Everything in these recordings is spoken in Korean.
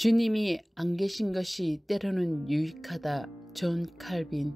주님이 안 계신 것이 때로는 유익하다. 존 칼빈.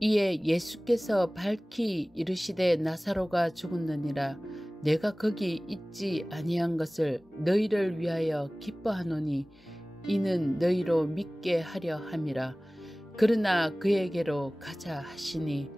이에 예수께서 밝히 이르시되 나사로가 죽었느니라. 내가 거기 있지 아니한 것을 너희를 위하여 기뻐하노니 이는 너희로 믿게 하려 함이라. 그러나 그에게로 가자 하시니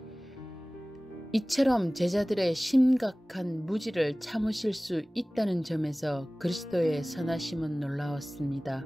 이처럼 제자들의 심각한 무지를 참으실 수 있다는 점에서 그리스도의 선하심은 놀라웠습니다.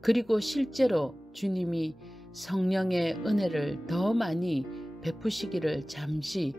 그리고 실제로 주님이 성령의 은혜를 더 많이 베푸시기를 잠시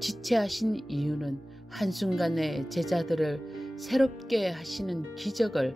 지체하신 이유는 한순간에 제자들을 새롭게 하시는 기적을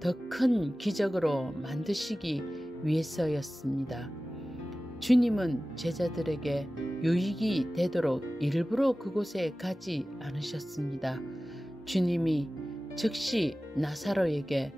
더 큰 기적으로 만드시기 위해서였습니다. 주님은 제자들에게 유익이 되도록 일부러 그곳에 가지 않으셨습니다. 주님이 즉시 나사로에게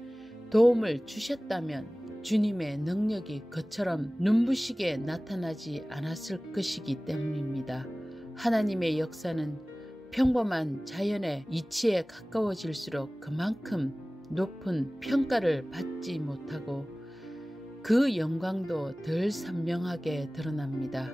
도움을 주셨다면 주님의 능력이 그처럼 눈부시게 나타나지 않았을 것이기 때문입니다. 하나님의 역사는 평범한 자연의 이치에 가까워질수록 그만큼 높은 평가를 받지 못하고 그 영광도 덜 선명하게 드러납니다.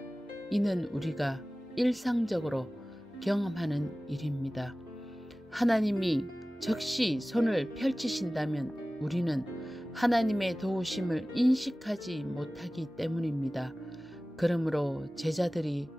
이는 우리가 일상적으로 경험하는 일입니다. 하나님이 적시 손을 펼치신다면 우리는 하나님의 도우심을 인식하지 못하기 때문입니다. 그러므로 제자들이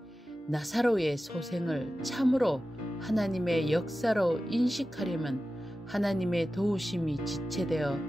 나사로의 소생을 참으로 하나님의 역사로 인식하려면 하나님의 도우심이 지체되어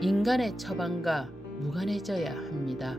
인간의 처방과 무관해져야 합니다.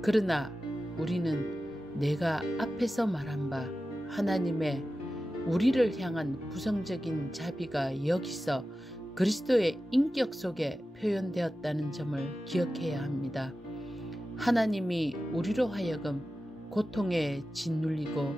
그러나 우리는 내가 앞에서 말한 바 하나님의 우리를 향한 부정적인 자비가 여기서 그리스도의 인격 속에 표현되었다는 점을 기억해야 합니다. 하나님이 우리로 하여금 고통에 짓눌리고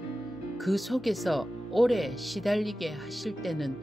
그 속에서 오래 시달리게 하실 때는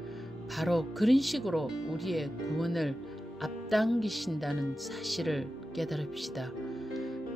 바로 그런 식으로 우리의 구원을 앞당기신다는 사실을 깨달읍시다.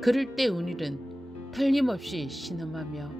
그럴 때 우리는 틀림없이 신음하며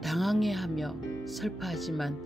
당황해하며 슬퍼하지만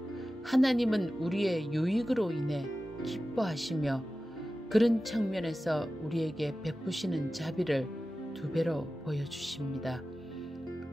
하나님은 우리의 유익으로 인해 기뻐하시며 그런 측면에서 우리에게 베푸시는 자비를 두 배로 보여주십니다.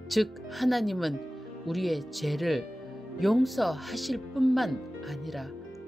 즉 하나님은 우리의 죄를 용서하실 뿐만 아니라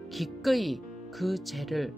기꺼이 그 죄를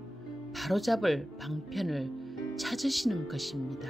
바로잡을 방편을 찾으시는 것입니다.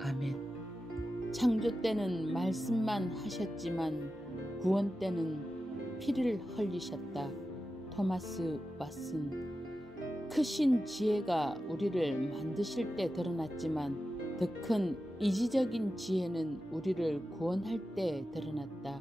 아멘. 창조 때는 말씀만 하셨지만 구원 때는 피를 흘리셨다. 토마스 왓슨. 크신 지혜가 우리를 만드실 때 드러났지만 더 큰 이지적인 지혜는 우리를 구원할 때 드러났다.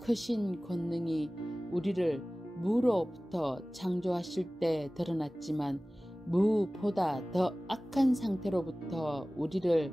크신 권능이 우리를 무로부터 창조하실 때 드러났지만 무보다 더 악한 상태로부터 우리를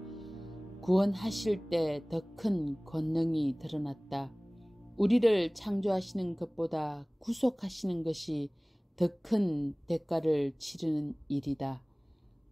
구원하실 때 더 큰 권능이 드러났다. 우리를 창조하시는 것보다 구속하시는 것이 더 큰 대가를 치르는 일이다.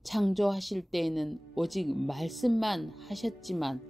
창조하실 때에는 오직 말씀만 하셨지만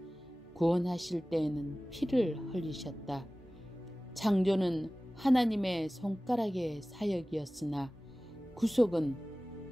구원하실 때에는 피를 흘리셨다. 창조는 하나님의 손가락의 사역이었으나 구속은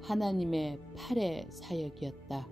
하나님의 팔의 사역이었다.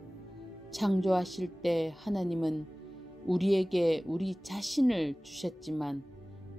창조하실 때 하나님은 우리에게 우리 자신을 주셨지만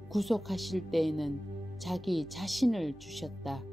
구속하실 때에는 자기 자신을 주셨다.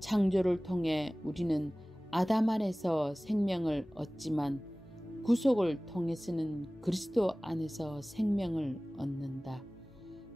창조를 통해 우리는 아담 안에서 생명을 얻지만 구속을 통해서는 그리스도 안에서 생명을 얻는다.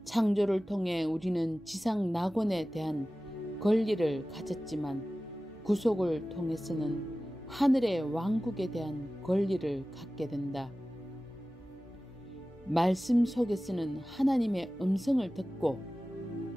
창조를 통해 우리는 지상 낙원에 대한 권리를 가졌지만 구속을 통해서는 하늘의 왕국에 대한 권리를 갖게 된다. 말씀 속에서는 하나님의 음성을 듣고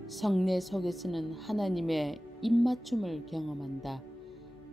성내 속에서는 하나님의 입맞춤을 경험한다.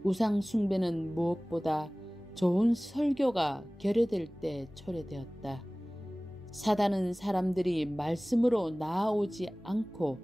우상 숭배는 무엇보다 좋은 설교가 결여될 때 초래되었다. 사단은 사람들이 말씀으로 나아오지 않고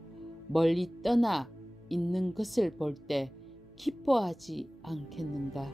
멀리 떠나 있는 것을 볼 때 기뻐하지 않겠는가?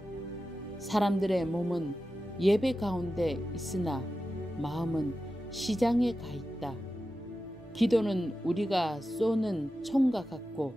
사람들의 몸은 예배 가운데 있으나 마음은 시장에 가 있다. 기도는 우리가 쏘는 총과 같고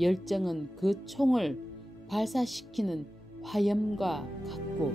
열정은 그 총을 발사시키는 화염과 같고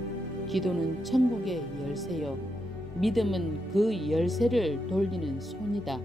기도는 천국의 열쇠요 믿음은 그 열쇠를 돌리는 손이다.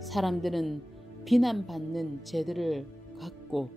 사람들은 비난받는 죄들을 갖고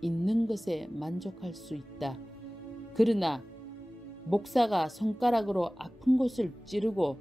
있는 것에 만족할 수 있다. 그러나 목사가 손가락으로 아픈 곳을 찌르고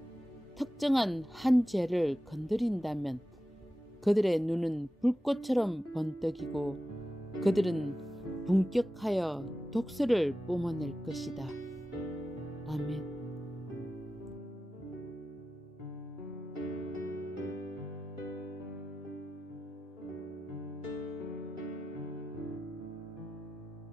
특정한 한 죄를 건드린다면 그들의 눈은 불꽃처럼 번뜩이고 그들은 분격하여 독수를 뿜어낼 것이다. 아멘.